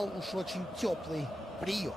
уж очень теплый прием.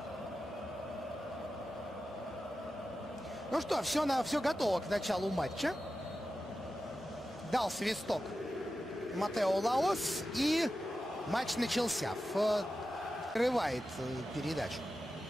Ну что, все, на, все готово к началу матча. Дал свисток Матео Лаос и матч начался. Открывает э, передачу,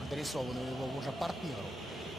адресованную его уже партнеру.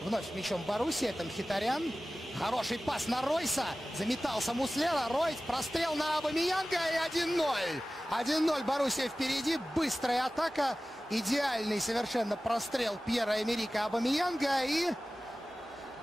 Вновь мячом Боруссия, это Мхитарян. Хороший пас на Ройса. Заметался Муслера. Ройс прострел на Абамиянга и 1-0. 1-0 Боруссия впереди. Быстрая атака. Идеальный совершенно прострел Пьера Эмерика Абамиянга. И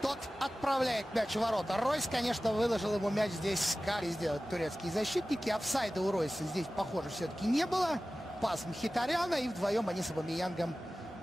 тот отправляет мяч в ворота. Ройс, конечно, выложил ему мяч здесь, как сделать турецкие защитники. Офсайда у Ройса здесь, похоже, все-таки не было. Пас Мхитаряна. И вдвоем они с Абамиянгом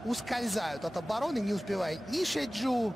ускользают от обороны. Не успевает ни Шеджу,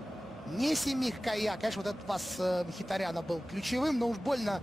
не Семих Кая. Конечно, вот этот пас э, Хитаряна был ключевым, но уж больно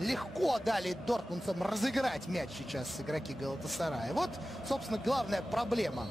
легко дали дортмундцам разыграть мяч сейчас игроки Галатасарая. Вот, собственно, главная проблема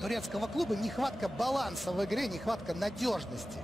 турецкого клуба. Нехватка баланса в игре, нехватка надежности.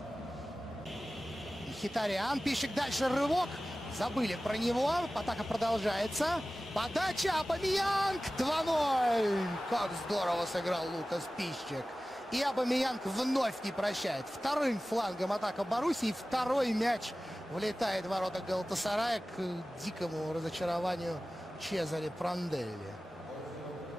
Хитариан, Пищик дальше рывок. Забыли про него. Атака продолжается. Подача Абамиянг 2-0. Как здорово сыграл Лукас Пищик. И Абамиянг вновь не прощает. Вторым флангом атака Боруссии. Второй мяч влетает в ворота Галатасарая к дикому разочарованию Чезаре Пранделли.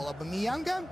Абамиянга.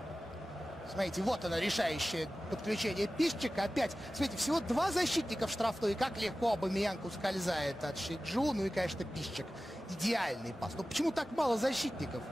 Смотрите, вот оно решающее подключение Пищика. Опять, смотрите, всего два защитника в штрафной. Как легко Абамиянг ускользает от Шиджу. Ну и, конечно, Пищик. Идеальный пас. Но почему так мало защитников?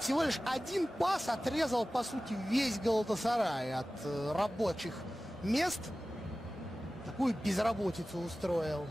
всего лишь один пас отрезал, по сути, весь Галатасарай от э, рабочих мест. Такую безработицу устроил.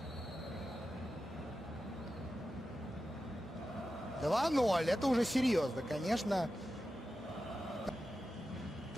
2-0. Это уже серьезно, конечно.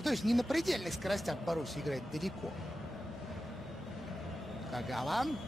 То есть не на предельных скоростях Баруси играет далеко. Кагалан.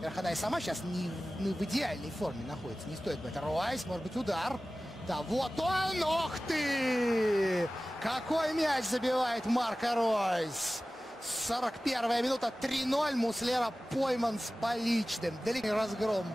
Верходай сама сейчас не, не в идеальной форме находится. Не стоит быть. Руайс, может быть, удар. Да, вот он! Ох ты! Какой мяч забивает Марко Ройс! 41 минута, 3-0. Муслера пойман с поличным. Далекий разгром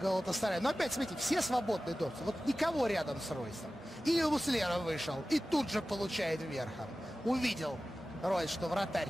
Галатасарая. Но опять, смотрите, все свободные дорцы. Вот никого рядом с Ройсом. И Муслера вышел. И тут же получает верхом. Увидел Ройс, что вратарь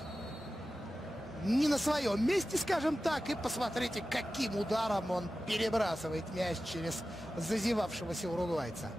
не на своем месте, скажем так. И посмотрите, каким ударом он перебрасывает мяч через зазевавшегося уругвайца.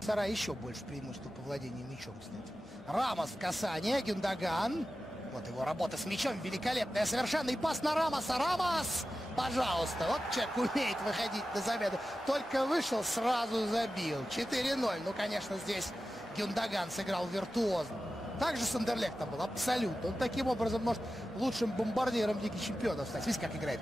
Сара еще больше преимущества по владению мячом, кстати. Рамос касание, Гюндаган. Вот его работа с мячом великолепная. Совершенный пас на Рамоса. Рамос! Пожалуйста, вот человек умеет выходить на замену. Только вышел, сразу забил. 4-0. Ну, конечно, здесь Гюндаган сыграл виртуозно. Также Сандерлех там был, абсолютно. Он таким образом может лучшим бомбардиром Лиги Чемпионов стать. Видите, как играет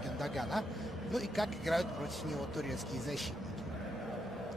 Гюндаган, а? Ну и как играют против него турецкие защитники.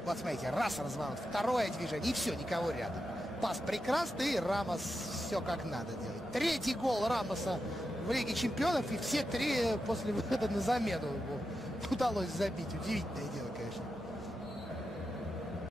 Вот смотрите, раз разворот, второе движение, и все, никого рядом. Пас прекрасный, и Рамос все как надо делает. Третий гол Рамоса в Лиге Чемпионов, и все три после выхода на замену удалось забить. Удивительное дело, конечно.